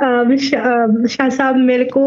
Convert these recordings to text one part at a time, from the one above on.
शाह साहब मेरे को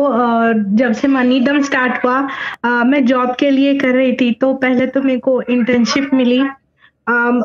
जब से मनीदम स्टार्ट हुआ मैं जॉब के लिए कर रही थी तो पहले तो मेरे को इंटर्नशिप मिली।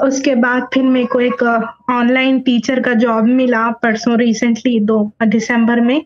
उसके बाद फिर मेरे को एक ऑनलाइन टीचर का जॉब मिला परसों रिसेंटली, दो, दिसंबर में।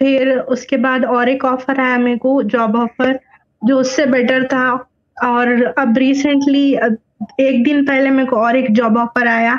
फिर उसके बाद और एक ऑफ़र आया मेरे को, जॉब ऑफ़र, जो उससे बेटर था। और अब रिसेंटली एक दिन पहले मेरे को और एक जॉब ऑफ़र आया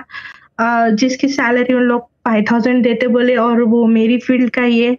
जिसकी सैलरी उन लोग फाइव थाउज़ेंड देते बोले और वो मेरी फ़ील्ड का ये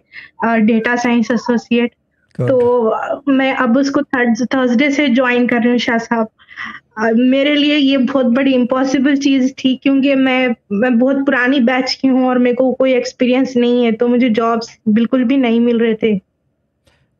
डेटा साइंस एसोसिएट तो मैं अब उसको थर्सडे से ज्वाइन कर रही हूँ शाह साहब। मेरे लिए ये बहुत बड़ी इम्पॉसिबल चीज़ थी क्योंकि मैं मैं बहुत पुरानी बैच की हूँ और मेरे को कोई एक्सपीरियंस नहीं है तो मुझे जॉब्स बिल्कुल भी नहीं मिल रहे थे।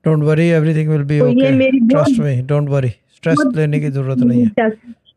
Don't worry everything will be okay trust me don't worry stress लेने की ज़रूरत नहीं है।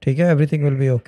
ठीक है एवरीथिंग विल बी ओके